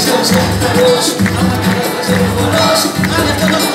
あなたの手を下ろしあなたの手を下ろしあなたの